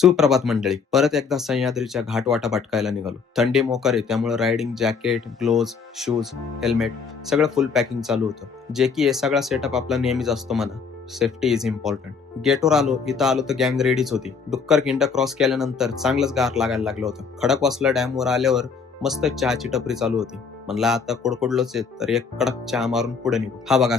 सुप्रभात मंडळी परत एकदा सह्याद्रीच्या घाटवाटा भटकायला निघालो. थंडी मोकर आहे त्यामुळे riding jacket gloves shoes helmet सगळं फुल पॅकिंग चालू होतं. जे की हे सगळा सेटअप आपला नेहमीच असतो म्हणा. सेफ्टी इज इम्पॉर्टंट गेटवर आलो इथं आलो तर गँग रेडीच होती. डुक्कर किंड क्रॉस केल्यानंतर चांगलंच गार लागायला लागलं होतं. खडकवासला डॅमवर आल्यावर मस्त चहाची टपरी चालू होती. म्हणला आता कोडकोडलोच आहे तर एक कडक चहा मारून पुढे निघू. हा बघा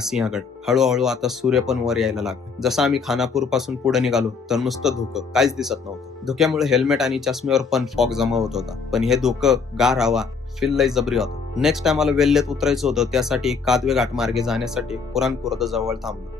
सिंहगड हळूहळू आता सूर्य पण वर यायला लागला. जसं आम्ही खानापूरपासून पुढे निघालो तर नुसतं धुकं काहीच दिसत नव्हतं. धुक्यामुळे हेल्मेट आणि चष्म्यावर पण फॉग जमा होत होता. पण हे धुकं गार हवा फील लय जबरी होता. नेक्स्ट आम्हाला वेल्लेत उतरायचं होतं त्यासाठी कादवे घाट मार्गे जाण्यासाठी पुराणपुरद जवळ थांबलो.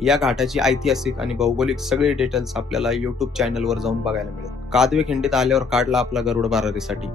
या घाटाची ऐतिहासिक आणि भौगोलिक सगळे डिटेल्स आपल्याला युट्यूब चॅनलवर जाऊन बघायला मिळेल. कादवे खिंडीत आल्यावर काढला आपला गरुड बारारीसाठी.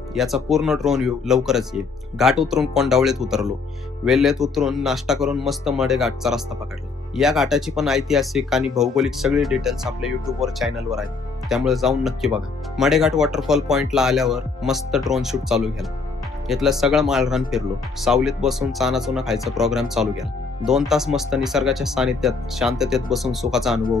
याचा पूर्ण ड्रोन व्ह्यू लवकरच येईल. घाट उतरून कोंडावळीत उतरलो. वेल्ल्यात उतरून नाश्ता करून मस्त मडे घाटचा रस्ता पकडला. या घाटाची पण ऐतिहासिक आणि भौगोलिक सगळे डिटेल्स आपल्या युट्यूबवर चॅनलवर आहेत. त्यामुळे जाऊन नक्की बघा. मडेघाट वॉटरफॉल पॉइंटला आल्यावर मस्त ड्रोन शूट चालू केला. इथलं सगळं माळरान फिरलो. सावलीत बसून चाना चुना खायचा प्रोग्राम चालू केला. दोन तास मस्त निसर्गाच्या सानिध्यात शांततेत बसून सुखाचा अनुभव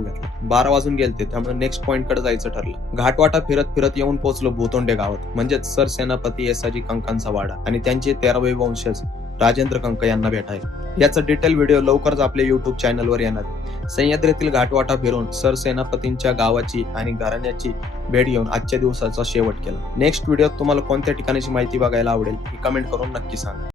घेतला. बारा वाजून गेलते त्यामुळे नेक्स्ट पॉइंटकडे जायचं ठरलं. घाटवाटा फिरत फिरत येऊन पोहोचलो भूतोंडे गावात. म्हणजेच सर सेनापती कंकांचा वाडा आणि त्यांचे तेरावे वंशज राजेंद्र कंक यांना भेटायला. याचा डिटेल व्हिडिओ लवकरच आपल्या युट्यूब चॅनलवर येणार सह्याद्रीतील घाटवाटा फिरून सर सेनापतींच्या गावाची आणि घराण्याची भेट घेऊन आजच्या दिवसाचा शेवट केला. नेक्स्ट व्हिडिओत तुम्हाला कोणत्या ठिकाणाची माहिती बघायला आवडेल ही कमेंट करून नक्की सांगा.